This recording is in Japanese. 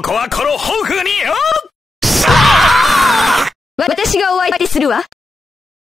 こはこのホ風によ私がお相手するわ。